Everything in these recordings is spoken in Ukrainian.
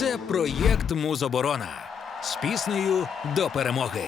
Це проєкт Музоборона з піснею до перемоги.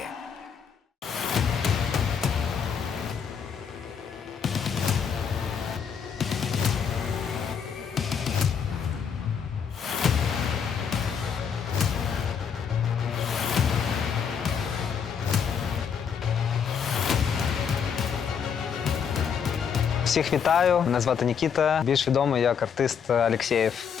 Всіх вітаю. Мене звати Нікіта. Більш відомий як артист Алєксєєв.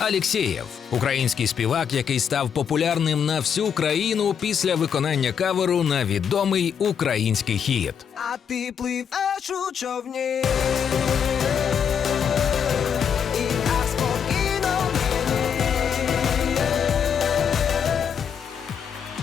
Алєксєєв український співак, який став популярним на всю країну після виконання каверу на відомий український хіт. А ти пливеш у човні.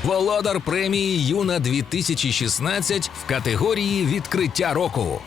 Володар премії Юна 2016 в категорії відкриття року.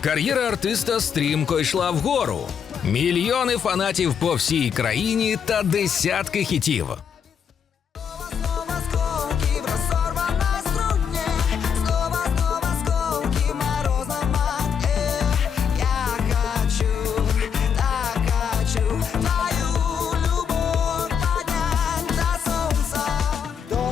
Кар'єра артиста стрімко йшла вгору. Мільйони фанатів по всій країні та десятки хітів.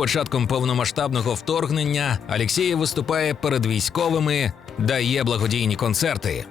Початком повномасштабного вторгнення Алєксєєв виступає перед військовими, дає благодійні концерти.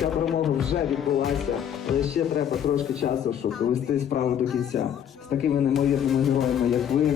Ця перемога вже відбулася, але ще треба трошки часу, щоб довести справу до кінця. З такими неймовірними героями, як ви,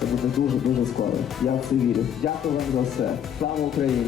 це буде дуже дуже скоро. Я в це вірю. Дякую вам за все. Слава Україні!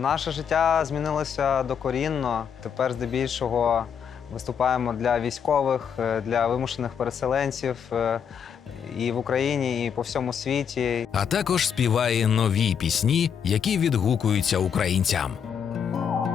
Наше життя змінилося докорінно. Тепер здебільшого виступаємо для військових, е, для вимушених переселенців е, і в Україні, і по всьому світі. А також співає нові пісні, які відгукуються українцям.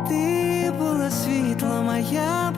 Ти була світло, моя я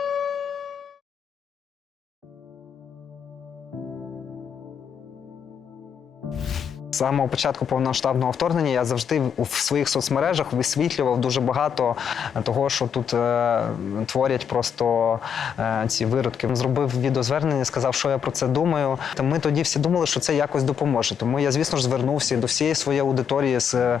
самого початку повномасштабного вторгнення я завжди в своїх соцмережах висвітлював дуже багато того, що тут е, творять просто е, ці виродки. Зробив відеозвернення, сказав, що я про це думаю. Та ми тоді всі думали, що це якось допоможе. Тому я, звісно ж, звернувся до всієї своєї аудиторії з, е,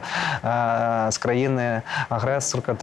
з країни агресорка.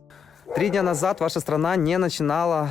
Три дня назад ваша страна не починала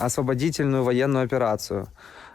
освободительную военную операцию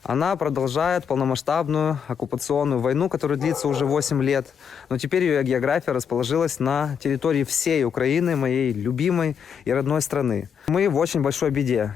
Она продолжает полномасштабную оккупационную войну, которая длится уже 8 лет. Но теперь ее география расположилась на территории всей Украины, моей любимой и родной страны. Мы в очень большой беде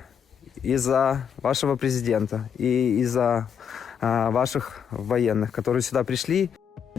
из-за вашего президента и из-за а, ваших военных, которые сюда пришли.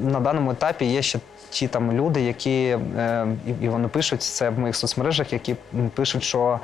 На даному етапі є ще ті там люди, які е, і, вони пишуть це в моїх соцмережах, які пишуть, що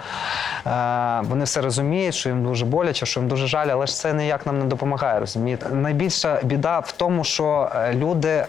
е, вони все розуміють, що їм дуже боляче, що їм дуже жаль, але ж це ніяк нам не допомагає. Розумієте? Найбільша біда в тому, що е, люди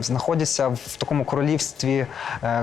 знаходяться в такому королівстві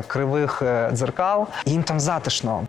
кривих дзеркал, і їм там затишно.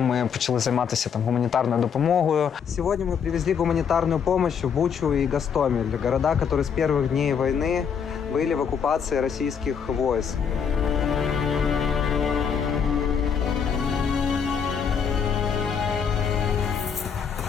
Ми почали займатися там гуманітарною допомогою. Сегодня мы привезли гуманитарную помощь в Бучу и Гастомель, города, которые с первых дней войны были в оккупации российских войск.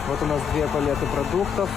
Вот у нас две палеты продуктов.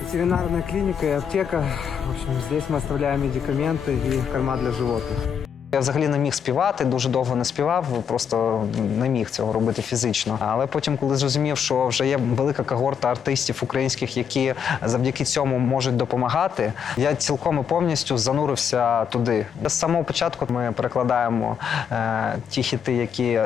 Ветеринарная клиника и аптека. В общем, здесь мы оставляем медикаменты и корма для животных. Я взагалі не міг співати, дуже довго не співав, просто не міг цього робити фізично. Але потім, коли зрозумів, що вже є велика когорта артистів українських, які завдяки цьому можуть допомагати, я цілком і повністю занурився туди. З самого початку ми перекладаємо е, ті хіти, які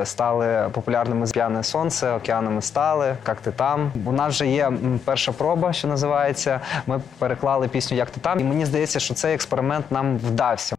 стали популярними з п'яне сонце, океанами стали, як ти там. У нас вже є перша проба, що називається. Ми переклали пісню Як ти там, і мені здається, що цей експеримент нам вдався.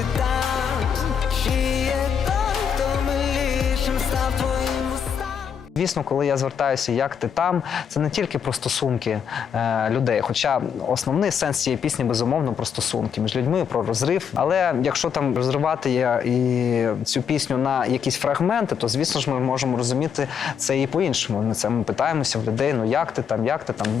Звісно, коли я звертаюся, як ти там, це не тільки про стосунки е, людей. Хоча основний сенс цієї пісні безумовно про стосунки між людьми, про розрив. Але якщо там розривати я і цю пісню на якісь фрагменти, то звісно ж ми можемо розуміти це і по-іншому. Ми це ми питаємося в людей: ну як ти там, як ти там.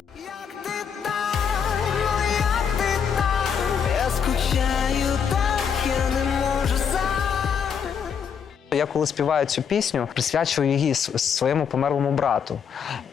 Я коли співаю цю пісню, присвячую її своєму померлому брату.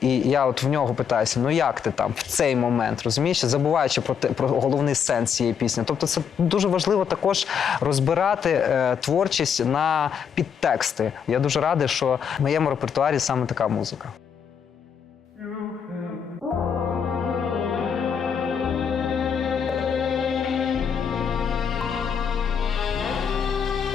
І я от в нього питаюся: ну як ти там в цей момент, розумієш, забуваючи про те про головний сенс цієї пісні. Тобто, це дуже важливо також розбирати е, творчість на підтексти. Я дуже радий, що в моєму репертуарі саме така музика.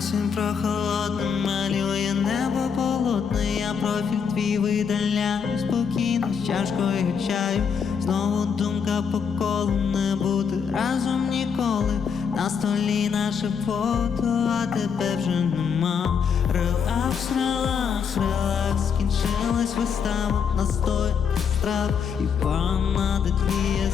Цим прохолодним малює небо полотне, я профіль твій видаляю спокійно з чашкою чаю. Знову думка по колу не бути разом ніколи. На столі наше фото, а тебе вже нема. Релакс, релакс, релакс, скінчилась вистава, настой страв і пана, де твіє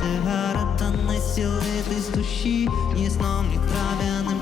сигара, та не сілитись душі, ні сном, ні трав'яним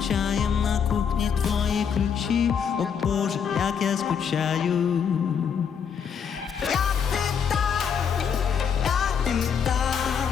чаєм на кухні твої ключі. О Боже, як я скучаю. Як ти там, як ти там,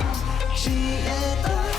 чи є той,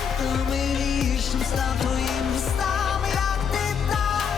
хто твоїм устам, як ти там,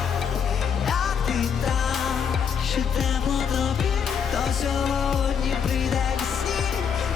як ти там, чи тепло тобі, то сьогодні прийде весні,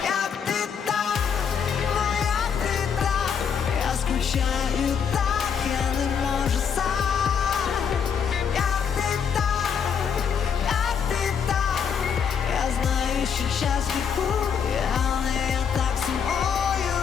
як ти там, як ти я скучаю так, я не я знаю, що час лікує, але я так сумую.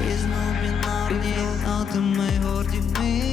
Різнобінарні ноти ми горді, ми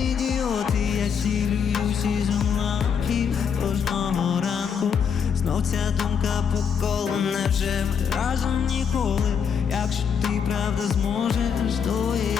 я цілююсь із уламків кожного ранку. Знов ця думка по колу невже разом ніколи. Якщо ти правда зможеш, то і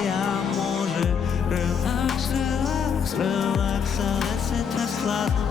складно.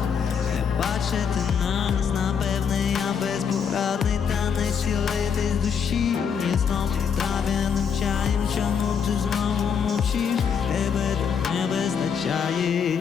Бачити нас, напевне, я безпорадний, та не цілитись душі, ні знов трав'яним чаєм, чому ти знову мовчиш, тебе не вистачає.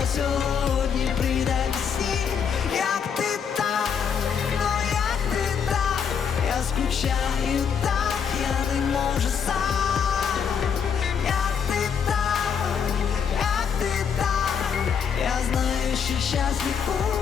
сьогодні прийде весні, як ти там, ну як ти там, я скучаю так, я не можу сам, як ти там, як ти там, я знаю, що час лікує,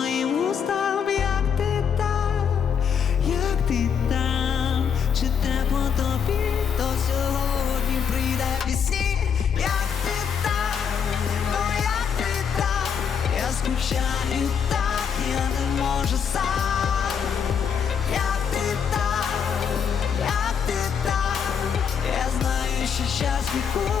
що час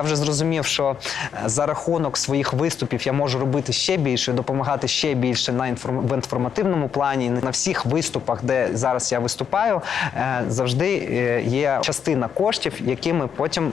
Я вже зрозумів, що е, за рахунок своїх виступів я можу робити ще більше, допомагати ще більше на інформ... в інформативному плані. На всіх виступах, де зараз я виступаю, е, завжди е, є частина коштів, які ми потім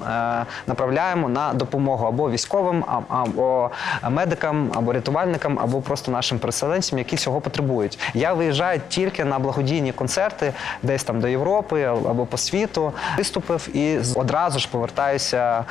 направляємо на допомогу або військовим, або медикам, або рятувальникам, або просто нашим переселенцям, які цього потребують. Я виїжджаю тільки на благодійні концерти, десь там до Європи або по світу. Виступив і одразу ж повертаюся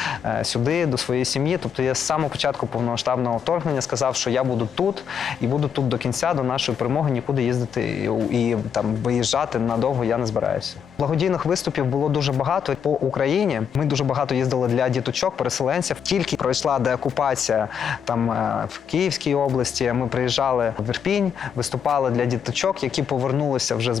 сюди до своєї сім'ї. Тобто я з самого початку повномасштабного вторгнення сказав, що я буду тут і буду тут до кінця, до нашої перемоги, нікуди їздити і, там виїжджати надовго я не збираюся. Благодійних виступів було дуже багато по Україні. Ми дуже багато їздили для діточок, переселенців. Тільки пройшла деокупація там е, в Київській області. Ми приїжджали в Ірпінь, виступали для діточок, які повернулися вже з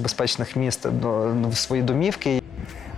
безпечних міст до в свої домівки.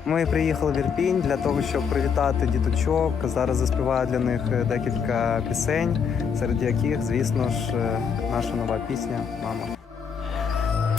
Ми приїхали в Ірпінь для того, щоб привітати діточок. Зараз заспіваю для них е, декілька пісень, серед яких, звісно ж, е, наша нова пісня Мама.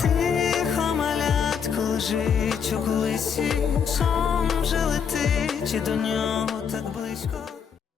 Тихо малятко лежить у колисі, сон вже летить, і до нього так близько.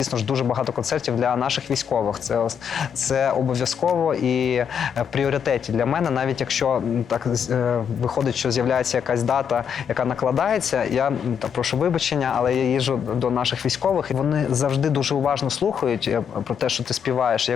Звісно ж, дуже багато концертів для наших військових. Це це обов'язково і е, в пріоритеті для мене. Навіть якщо так е, виходить, що з'являється якась дата, яка накладається, я та прошу вибачення, але я їжджу до наших військових, і вони завжди дуже уважно слухають е, про те, що ти співаєш.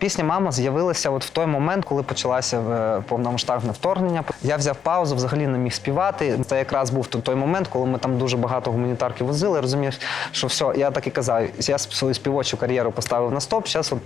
Пісня Мама з'явилася от в той момент, коли почалося е, повномасштабне вторгнення. Я взяв паузу, взагалі не міг співати. Це якраз був той момент, коли ми там дуже багато гуманітарки возили. Розумів, що все, я так і казав, я свою співочу кар'єру поставив на стоп. Зараз от,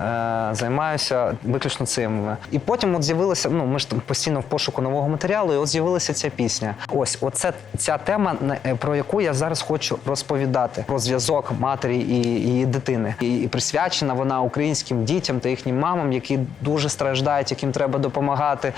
е, займаюся виключно цим. І потім от з'явилася, ну ми ж там постійно в пошуку нового матеріалу, і от з'явилася ця пісня. Ось, оце ця тема, е, про яку я зараз хочу розповідати: про зв'язок матері і її дитини. І присвячена вона українським дітям та їхнім мамам, які дуже страждають, яким треба допомагати.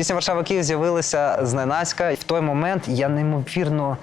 Пісня Варшава Київ з'явилася зненацька. І в той момент я неймовірно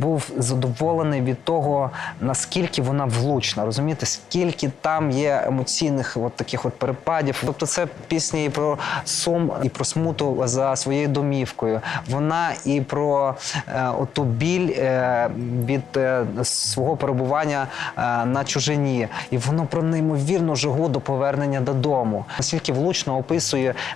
був задоволений від того, наскільки вона влучна. Розумієте, скільки там є емоційних от таких от перепадів. Тобто, це пісня і про сум, і про смуту за своєю домівкою. Вона і про е, оту біль е, від е, свого перебування е, на чужині. І воно про неймовірну жагу до повернення додому. Наскільки влучно описує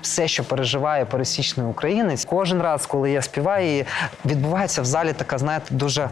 все, що переживає пересічний українець. Кожен раз, коли я співаю, відбувається в залі така, знаєте, дуже.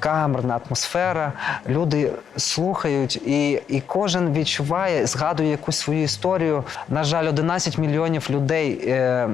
Камерна атмосфера, люди слухають, і, і кожен відчуває, згадує якусь свою історію. На жаль, 11 мільйонів людей е,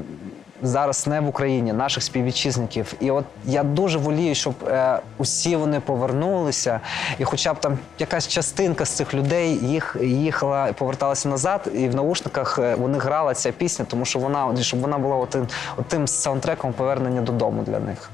зараз не в Україні, наших співвітчизників. І от я дуже волію, щоб е, усі вони повернулися, і хоча б там якась частинка з цих людей їх їхала, поверталася назад, і в наушниках е, вони грала ця пісня, тому що вона щоб вона була отим, отим саундтреком повернення додому для них.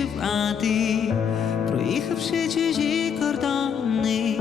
Виживати, проїхавши чужі кордони,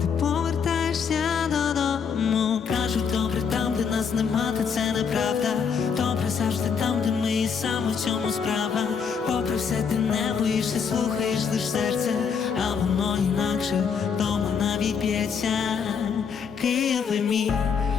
ти повертаєшся додому. Кажуть, добре там, де нас нема, та це неправда. Добре завжди там, де ми і саме в цьому справа. Попри все, ти не боїшся, слухаєш лиш серце, а воно інакше вдома навіть б'ється. Києве мій,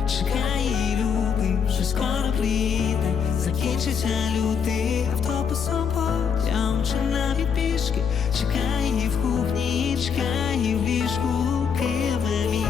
чекає любий, що скоро приїде, закінчиться лютий автобусом навіть. Чекає в кухні, чекає в ліжку, Києве мій,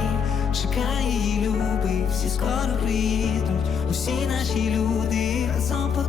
чекає любий, всі скоро приїдуть, усі наші люди разом по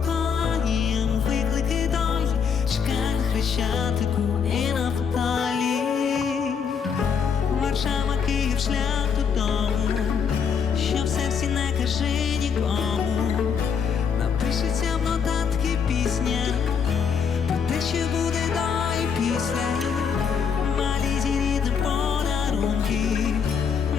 виклики долі, чекає хрещатику і на фоталі. Варшава, Київ, шлях додому, що в серці не кажи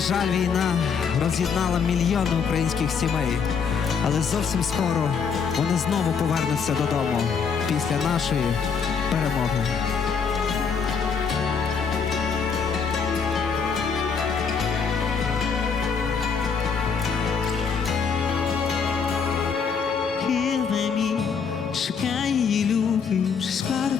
жаль, війна роз'єднала мільйони українських сімей, але зовсім скоро вони знову повернуться додому після нашої перемоги.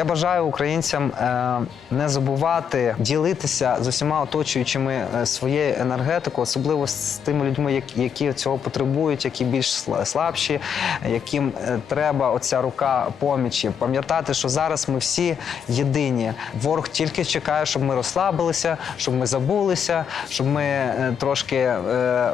Я бажаю українцям е, не забувати ділитися з усіма оточуючими е, своєю енергетикою, особливо з тими людьми, які цього потребують, які більш слабші, яким е, треба оця рука помічі. Пам'ятати, що зараз ми всі єдині. Ворог тільки чекає, щоб ми розслабилися, щоб ми забулися, щоб ми трошки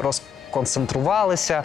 роз концентрувалися.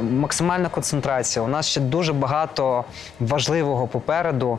Максимальна концентрація. У нас ще дуже багато важливого попереду.